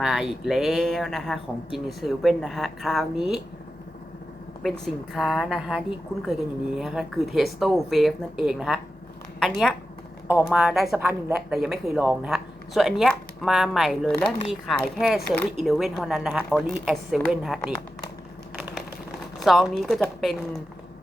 มาอีกแล้วนะฮะของกินเซเว่นนะฮะคราวนี้เป็นสินค้านะฮะที่คุ้นเคยกันอย่างนี้นะคะคือ Testo Wave นั่นเองนะฮะอันเนี้ยออกมาได้สักพักหนึ่งแล้วแต่ยังไม่เคยลองนะฮะส่วนอันเนี้ยมาใหม่เลยและมีขายแค่7 e เ e ่ e เท่านั้นนะฮะ Only at 7นะฮะนี่ซองนี้ก็จะเป็น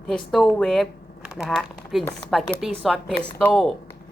Testo Wave นะฮะกลิ่นสปาเกตตี้ซอสเพสโต้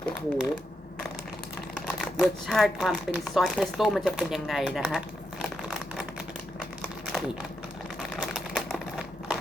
โอ้โห รสชาติความเป็นซอสเพสโต้มันจะเป็นยังไงนะฮะ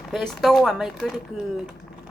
เพสโต้อะมันก็จะคือ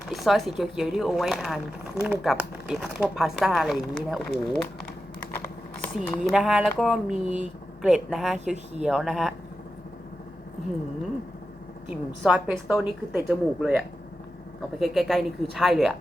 ไอซอสสีเขียวๆที่เอาไว้ทานคู่กับไอพวกพาสต้าอะไรอย่างนี้นะ โอ้โห สีนะฮะ แล้วก็มีเกล็ดนะฮะ เขียวๆนะฮะหือกลิ่นซอสเพสโต้นี่คือเตะจมูกเลยอะออกไปใกล้ๆนี่คือใช่เลยอะ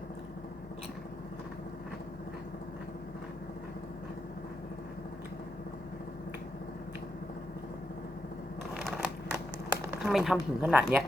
ทำไมทำถึงขนาดเนี้ย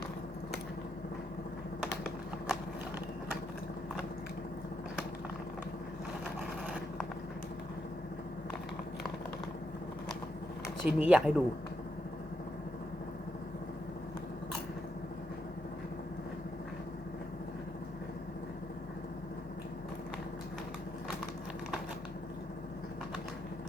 ชิ้นนี้อยากให้ดู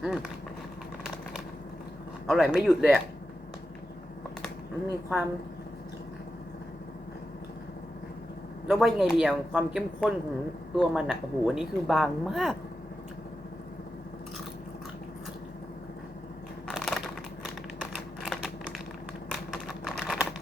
อืมอร่อยไม่หยุดเลยอะ มันมีความแล้วว่ายังไงเดียวความเข้มข้นของตัวมันอะโอ้โหอันนี้คือบางมาก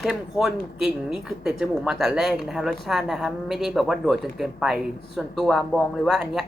เข้มข้นกลิ่นนี่คือเตะจมูกมาแต่แรกนะฮะรสชาตินะฮะไม่ได้แบบว่าโดดจนเกินไป ส่วนตัวมองเลยว่าอันเนี้ย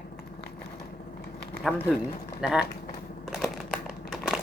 ทำถึงนะฮะ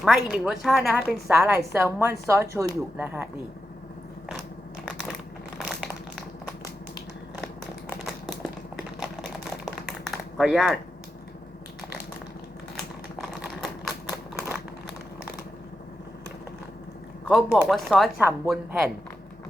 มาอีกหนึ่งรสชาตินะฮะเป็นสาหร่ายแซลมอนซอสโชยุนะฮะนี่ขออนุญาตเขาบอกว่าซอสฉ่ำบนแผ่น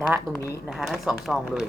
นะฮะตรงนี้นะฮะทั้งสองซองเลย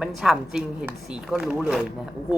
มันฉ่ำจริงเห็นสีก็รู้เลยนะโอ้โห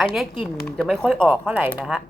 อันนี้กลิ่นจะไม่ค่อยออกเท่าไหร่นะฮะ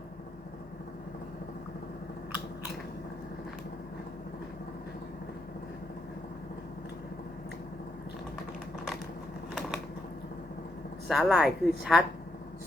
สาหร่ายคือชัด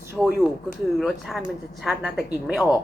โชยุก็คือรสชาติมันจะชัดนะ แต่กลิ่นไม่ออก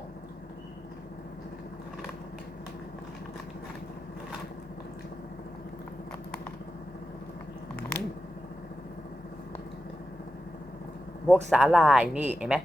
พวกสาหร่ายนี่เห็นไหม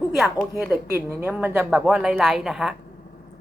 ทุกอย่างโอเคแต่กลิ่นในนี้มันจะแบบว่าไล่ๆนะฮะ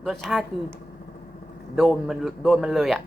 รสชาติคือ โดนมันโดนมันเลยอะ่ะ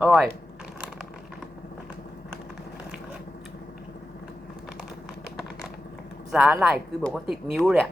อร่อยสาหร่ายคือแบบว่าติดนิ้วเลยอะ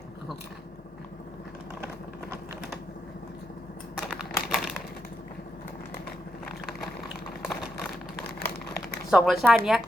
สองรสชาติเนี้ย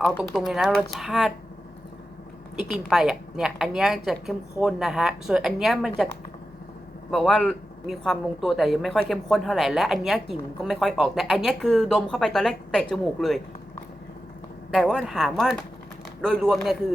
เอาตรงๆเลยนะ รสชาติอีกินไปอะเนี่ยอันเนี้ยจะเข้มข้นนะฮะส่วนอันเนี้ยมันจะบอกว่ามีความลงตัวแต่ยังไม่ค่อยเข้มข้นเท่าไหร่และอันเนี้ยกลิ่นก็ไม่ค่อยออก แต่อันเนี้ยคือดมเข้าไปตอนแรกเตะจมูกเลย แต่ว่าถามว่าโดยรวมเนี่ยคือ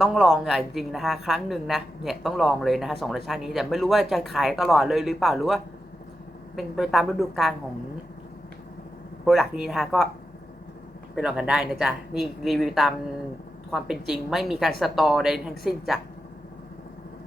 ต้องลองอะจริงนะฮะครั้งหนึ่งนะเนี่ยต้องลองเลยนะฮะสองรสชาตินี้แต่ไม่รู้ว่าจะขายตลอดเลยหรือเปล่าหรือว่าเป็นไปตามฤดูกาลของ รดักต์นี้นะคะก็ไปลองกันได้นะจ๊ะนี่รีวิวตามความเป็นจริง ไม่มีการสตอใดทั้งสิ้นจ้ะ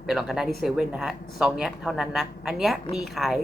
ไปลองกันได้ที่เซเว่นนะฮะซองเนี้ยเท่านั้นนะ อันเนี้ยมีขาย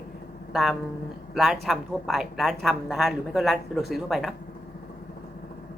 ตามร้านชำทั่วไป ร้านชำนะฮะหรือไม่ก็ร้านสะดวกซื้อทั่วไปเนาะ